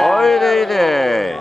O, ide, ide.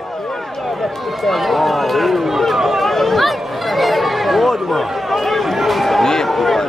Nije kupac,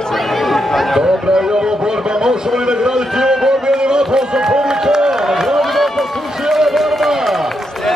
Dobra je ovo borba, možemo li nagraditi borbu ili vatvom za publika? Nagradimo za sluši ova borba.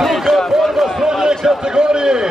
Druga borba srednje kategorije.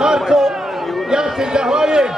Marko, ja se zahvaljujem.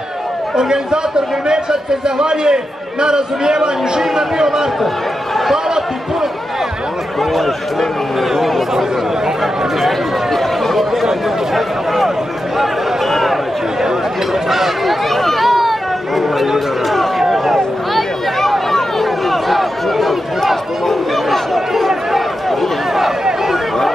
Organizator Grmečac se zahvaljuje na razumijevanju. Živ nam bio Marko.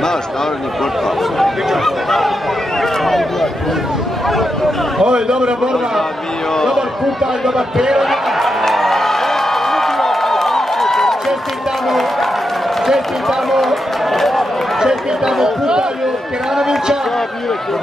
Naš narodni portal. Ovo je dobra borba. Dobar putalj, dobar peronja. Čestitamo, čestitamo, čestitamo putalju Keranovića.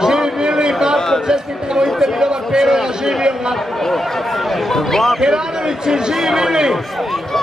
Živi bili Marko, čestitamo i tebi dobar peronja, živio Marko. Keranović i živi bili.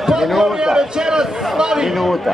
Poglavija večeras slavi. Minuta.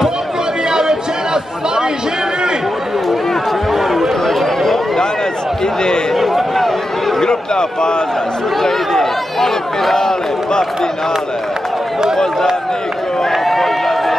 Poglavija večeras slavi, živi. Danas ide grupna faza, sutra ide polufinale, pa finale. Pozdrav Niko, pozdrav da.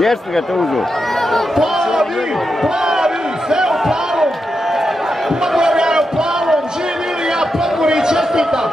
Jeste ga to uzu? Plavi, plavi, sve u plavom. Poglavlja je u plavom, živi li ja poguri i čestitam.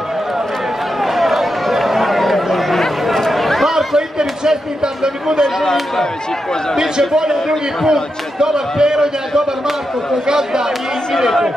Marko, i tebi čestitam da mi bude živi izbor. Najveći pozdrav Biće bolje drugi put, dobar Peronja, dobar Marko, ko gazda i prijatelje.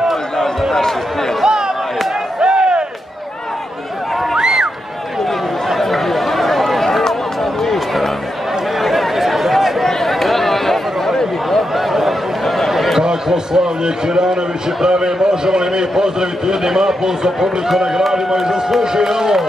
Kakvo slavlje Kiranovići prave, možemo li mi pozdraviti jednim za publiku nagradimo i zaslužuje ovo.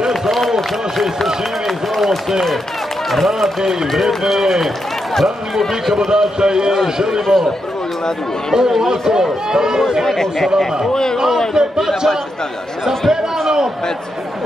Jer za ovo kaže se živi, za ovo se radi, vredne je. Hranimo bika bodača i želimo ovako, tako svako sa vama. Ante Bača sa Peranom.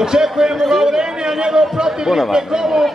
Očekujemo ga u Reni, a njegov protivnik Golub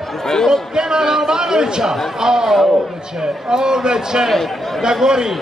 od Kenana Omanovića. A ovdje će, ovdje će da gori.